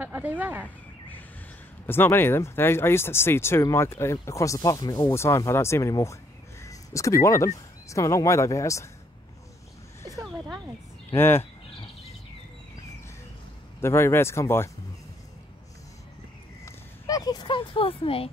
Are, they rare? There's not many of them. They, I used to see two in my, uh, across the park from me all the time. I don't see them anymore. This could be one of them. It's come a long way though, it has. It's got red eyes. Yeah. They're very rare to come by. Look, he's coming towards me.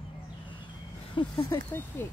He's so cute.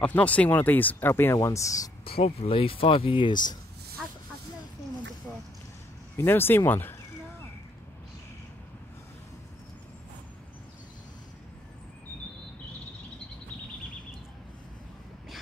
I've not seen one of these albino ones probably five years. I've, I've never seen one before. You've never seen one? No.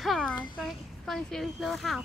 Ah, going, going through this little house.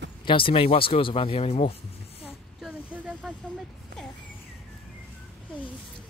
You don't see many white squirrels around here anymore. Yeah. Jordan, can we go and find somewhere to? Please.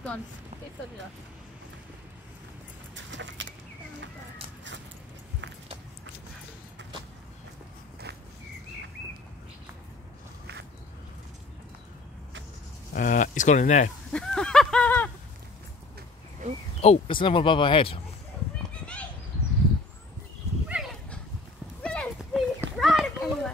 He's gone. He's sorted off. Uh, it's gone in there. oh, there's another one above our head. Anyway,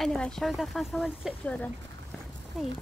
anyway, shall we go find somewhere to sit, Jordan? Please.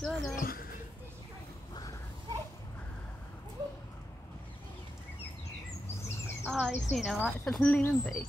Jordan. Ah, oh, you've seen it, right? It's a lemon bee.